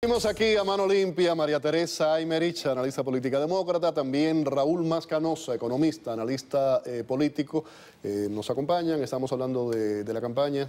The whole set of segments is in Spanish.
Tenemos aquí a mano limpia. María Teresa Aymerich, analista política demócrata, también Raúl Mascanosa, economista, analista eh, político, eh, nos acompañan, estamos hablando de, la campaña,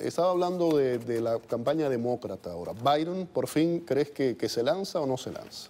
estaba hablando de, la campaña demócrata ahora. ¿Biden por fin crees que, se lanza o no se lanza?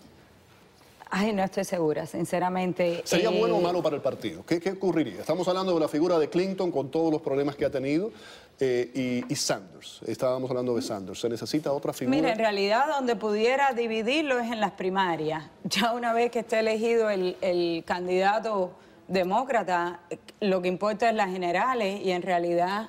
Ay, no estoy segura, sinceramente. ¿Sería eh, bueno o malo para el partido? ¿Qué, ¿Qué, ocurriría? Estamos hablando de la figura de Clinton con todos los problemas que ha tenido. Eh, y, Sanders. Estábamos hablando de Sanders. ¿Se necesita otra figura? Mira, en realidad donde pudiera dividirlo es en las primarias. Ya una vez que esté elegido el, candidato demócrata, lo que importa es las generales y en realidad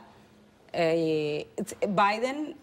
eh, Biden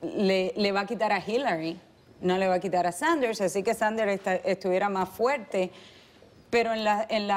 le, va a quitar a Hillary, no le va a quitar a Sanders, así que Sanders estuviera más fuerte, pero en, en,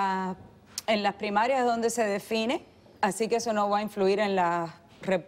en las primarias es donde se define, así que eso no va a influir en las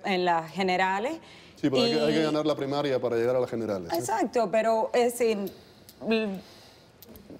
en las generales. Sí, pero hay, que, ganar la primaria para llegar a las generales. Exacto, pero es decir,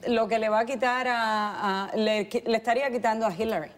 lo que le va a quitar a... le, estaría quitando a Hillary,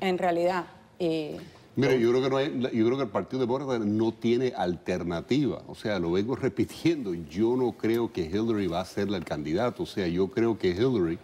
en realidad. Mire, yo creo que no hay, yo creo que el Partido Demócrata no tiene alternativa. O sea, lo vengo repitiendo. Yo no creo que Hillary va a ser el candidato. O sea, yo creo que Hillary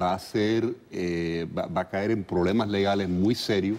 va a ser, eh, va, a caer en problemas legales muy serios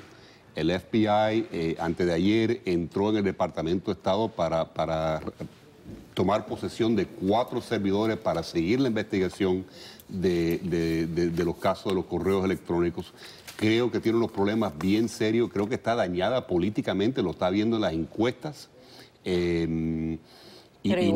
el FBI eh, antes de ayer entró en el Departamento de Estado para, tomar posesión de cuatro servidores para seguir la investigación de, los casos de los correos electrónicos. Creo que tiene unos problemas bien serios, creo que está dañada políticamente, lo está viendo en las encuestas. Em, y,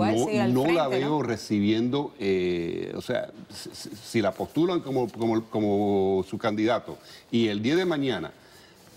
no, la veo recibiendo, eh, o sea, si, la postulan como, como, como su candidato y el día de mañana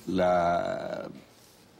la,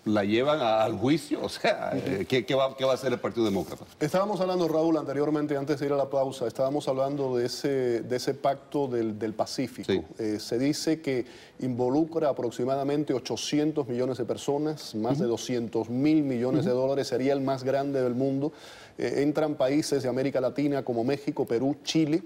la llevan al juicio? O sea, eh, ¿qué, va, ¿qué, va, a hacer el Partido Demócrata? Estábamos hablando, Raúl, anteriormente, antes de ir a la pausa, estábamos hablando de ese, de ese pacto del, del Pacífico. Eh, se dice que involucra aproximadamente 800 millones de personas, más de 200 mil millones de dólares, sería el más grande del mundo. Eh, entran países de América Latina como México, Perú, Chile.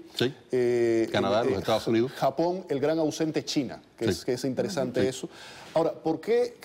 Canadá, los Estados Unidos. Japón, el gran ausente China, que, es, que es interesante eso. Ahora, ¿por qué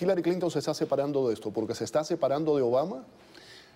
Hillary Clinton se está separando de esto? ¿Porque se está separando de Obama?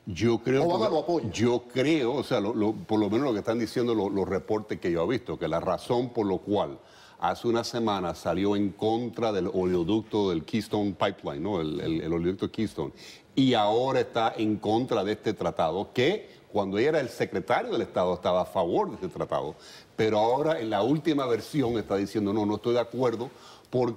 Yo creo Obama lo apoya. Yo creo, o sea, por lo menos lo que están diciendo los, reportes que yo he visto, que la razón por lo cual hace una semana salió en contra del oleoducto del Keystone Pipeline, ¿no? el, el oleoducto Keystone, y ahora está en contra de este tratado, que cuando ella era el secretario del Estado estaba a favor de este tratado, pero ahora en la última versión está diciendo, no, no estoy de acuerdo. ¿Por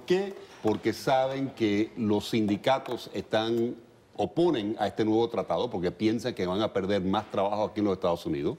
qué? porque saben que los sindicatos están oponen a este nuevo tratado porque piensan que van a perder más trabajo aquí en los Estados Unidos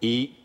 y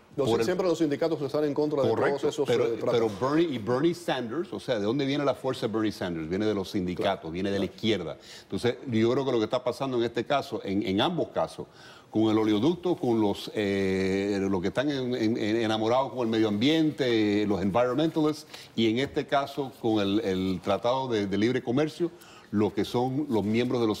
siempre los sindicatos están en contra de todos esos pero, eh, pero Bernie y Bernie Sanders, o sea, ¿de dónde viene la fuerza de Bernie Sanders? Viene de los sindicatos, viene de la izquierda. Entonces, yo creo que lo que está pasando en este caso, en, ambos casos, con el oleoducto, con los, eh, que están enamorados con el medio ambiente, los environmentalists, y en este caso con el, Tratado de, de Libre Comercio, lo que son los miembros de los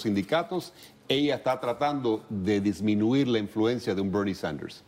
sindicatos, ella está tratando de disminuir la influencia de un Bernie Sanders.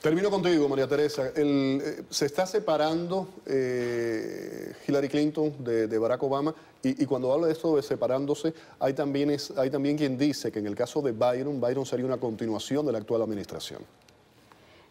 Termino contigo, María Teresa. Eh, se está separando eh, Hillary Clinton de, Barack Obama y, cuando habla de esto de separándose, hay también, es, hay también quien dice que en el caso de Biden, Biden sería una continuación de la actual administración.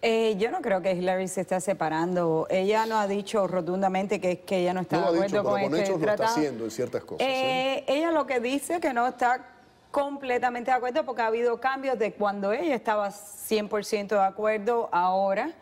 Eh, yo no creo que Hillary se esté separando. Ella no ha dicho rotundamente que, que ella no está de acuerdo dicho, con, pero con este hechos Lo está haciendo en ciertas cosas. Ella lo que dice es que no está completamente de acuerdo porque ha habido cambios de cuando ella estaba 100% de acuerdo ahora.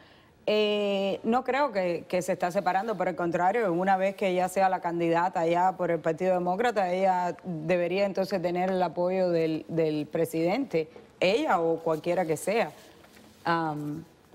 Eh, no creo que, se está separando, por el contrario, una vez que ella sea la candidata ya por el Partido Demócrata, ella debería entonces tener el apoyo del, presidente, ella o cualquiera que sea.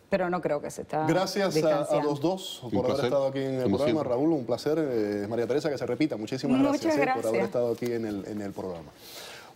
pero no creo que se está. Gracias a, los dos por haber estado aquí en el programa. Raúl, un placer. Eh, María Teresa, que se repita. Muchísimas gracias, gracias. Eh, por haber estado aquí en el, en el programa.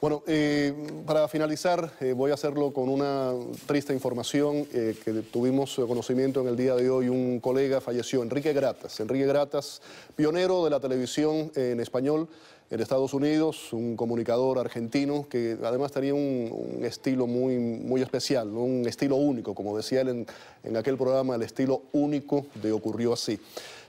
Bueno, eh, para finalizar, eh, voy a hacerlo con una triste información eh, que tuvimos conocimiento en el día de hoy. Un colega falleció, Enrique Gratas. Enrique Gratas, pionero de la televisión en español en Estados Unidos, un comunicador argentino que además tenía un, estilo muy, muy especial, un estilo único, como decía él en, en aquel programa, el estilo único de Ocurrió Así.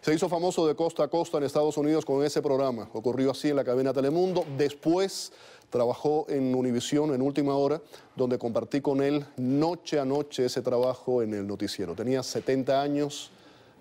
Se hizo famoso de costa a costa en Estados Unidos con ese programa, ocurrió así en la cadena Telemundo. Después trabajó en Univisión en última hora, donde compartí con él noche a noche ese trabajo en el noticiero. Tenía 70 años,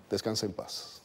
descansa en paz.